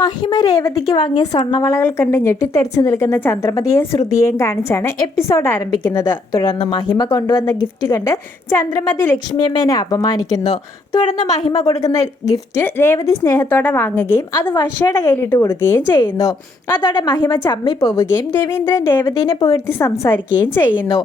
മഹിമ രേവതിക്ക് വാങ്ങിയ സ്വർണവളകൾ കണ്ട് ഞെട്ടിത്തെറിച്ചു നിൽക്കുന്ന ചന്ദ്രമതിയെ ശ്രുതിയെയും കാണിച്ചാണ് എപ്പിസോഡ് ആരംഭിക്കുന്നത്. തുടർന്ന് മഹിമ കൊണ്ടുവന്ന ഗിഫ്റ്റ് കണ്ട് ചന്ദ്രമതി ലക്ഷ്മിയമ്മേനെ അപമാനിക്കുന്നു. തുടർന്ന് മഹിമ കൊടുക്കുന്ന ഗിഫ്റ്റ് രേവതി സ്നേഹത്തോടെ വാങ്ങുകയും അത് വർഷയുടെ കയ്യിലിട്ട് കൊടുക്കുകയും ചെയ്യുന്നു. അതോടെ മഹിമ ചമ്മിപ്പോവുകയും രവീന്ദ്രൻ രേവതിനെ പുകഴ്ത്തി സംസാരിക്കുകയും ചെയ്യുന്നു.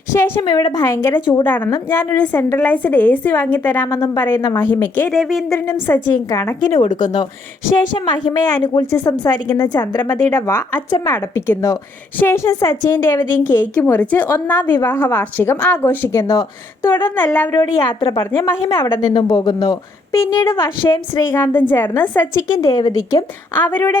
ശേഷം ഇവിടെ ഭയങ്കര ചൂടാണെന്നും ഞാനൊരു സെൻട്രലൈസ്ഡ് എ സി വാങ്ങിത്തരാമെന്നും പറയുന്ന മഹിമയ്ക്ക് രവീന്ദ്രനും സജിയും കണക്കിന് കൊടുക്കുന്നു. ശേഷം മഹിമയെ അനുകൂലിച്ച് സംസാരിക്കുന്ന ചന്ദ്രമതിയുടെ വാ അച്ചമ്മ അടപ്പിക്കുന്നു. ശേഷം സച്ചിൻ രേവതിയും കേക്ക് മുറിച്ച് ഒന്നാം വിവാഹ വാർഷികം ആഘോഷിക്കുന്നു. തുടർന്ന് എല്ലാവരോടും യാത്ര പറഞ്ഞ് മഹിമ അവിടെ നിന്നും പോകുന്നു. പിന്നീട് വർഷയും ശ്രീകാന്തും ചേർന്ന് സച്ചിക്കും രേവതിക്കും അവരുടെ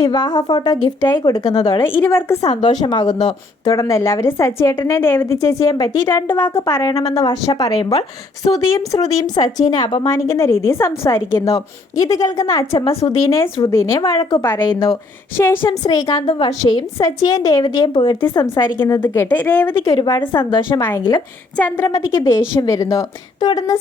വിവാഹ ഫോട്ടോ ഗിഫ്റ്റായി കൊടുക്കുന്നതോടെ ഇരുവർക്ക് സന്തോഷമാകുന്നു. തുടർന്ന് എല്ലാവരും സച്ചിയേട്ടനെ രേവതി ചേച്ചിയെ പറ്റി രണ്ട് വാക്ക് പറയണമെന്ന് വർഷ പറയുമ്പോൾ ശ്രുതിയും ശ്രുതിയും സച്ചിനെ അപമാനിക്കുന്ന രീതിയിൽ സംസാരിക്കുന്നു. ഇത് കേൾക്കുന്ന അച്ചമ്മ ശ്രുതിനെ ശ്രുതിനെ വഴക്കു പറയുന്നു. ശേഷം ശ്രീകാന്തും വർഷയും സച്ചിയെയും രേവതിയെയും പുകഴ്ത്തി സംസാരിക്കുന്നത് കേട്ട് രേവതിക്ക് ഒരുപാട് സന്തോഷമായെങ്കിലും ചന്ദ്രമതിക്ക് ദേഷ്യം വരുന്നു. തുടർന്ന്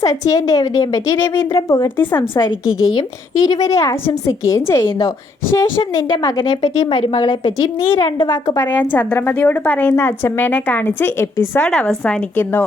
സച്ചിയെയും രേവതിയെയും പറ്റി രവീന്ദ്രൻ പുകഴ്ത്തി സംസാരിക്കുകയും ഇരുവരെ ആശംസിക്കുകയും ചെയ്യുന്നു. ശേഷം നിന്റെ മകനെപ്പറ്റിയും മരുമകളെപ്പറ്റിയും നീ രണ്ട് വാക്ക് പറയാൻ ചന്ദ്രമതിയോട് പറയുന്ന അച്ഛമ്മേനെ കാണിച്ച് എപ്പിസോഡ് അവസാനിക്കുന്നു.